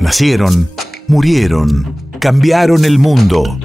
Nacieron, murieron, cambiaron el mundo.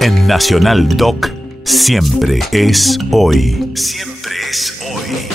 En Nacional Doc, siempre es hoy. Siempre es hoy.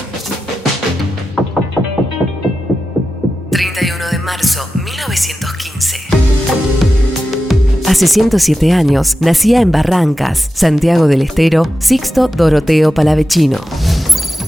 31 de marzo 1915. Hace 107 años nacía en Barrancas, Santiago del Estero, Sixto Doroteo Palavecino.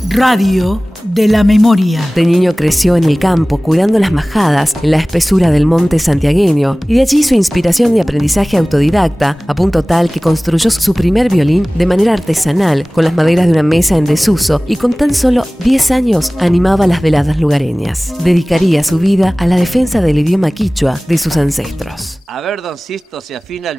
Radio de la memoria. De niño creció en el campo, cuidando las majadas en la espesura del monte santiagueño, y de allí su inspiración y aprendizaje autodidacta, a punto tal que construyó su primer violín de manera artesanal, con las maderas de una mesa en desuso, y con tan solo 10 años animaba las veladas lugareñas. Dedicaría su vida a la defensa del idioma quichua de sus ancestros. A ver, don Sisto, se afina el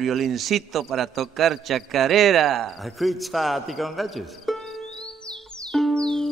violincito para tocar chacarera.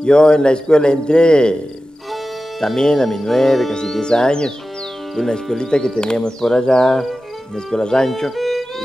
Yo en la escuela entré también a mis nueve, casi diez años, una escuelita que teníamos por allá, una escuela rancho,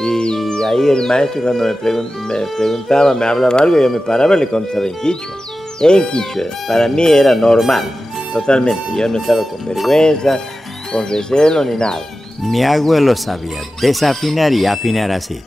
y ahí el maestro cuando me, preguntaba, me hablaba algo, yo me paraba y le contestaba en quichua. En quichua, para mí era normal, totalmente. Yo no estaba con vergüenza, con recelo ni nada. Mi abuelo sabía desafinar y afinar así.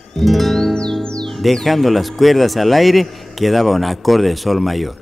Dejando las cuerdas al aire, quedaba un acorde de sol mayor.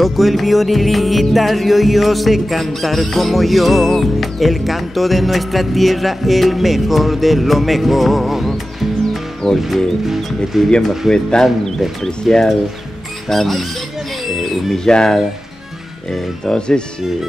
Toco el violín y guitarra y yo sé cantar como yo. El canto de nuestra tierra, el mejor de lo mejor. Porque este idioma fue tan despreciado, tan eh, humillado. Eh, entonces, eh,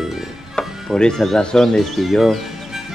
por esas razones que yo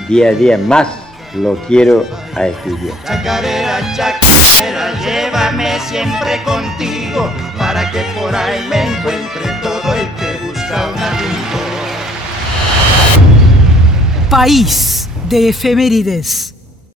día a día más lo quiero a estudiar. Chacarera, chacarera, llévame siempre contigo para que por ahí me encuentre todo el que busca un amigo. País de efemérides.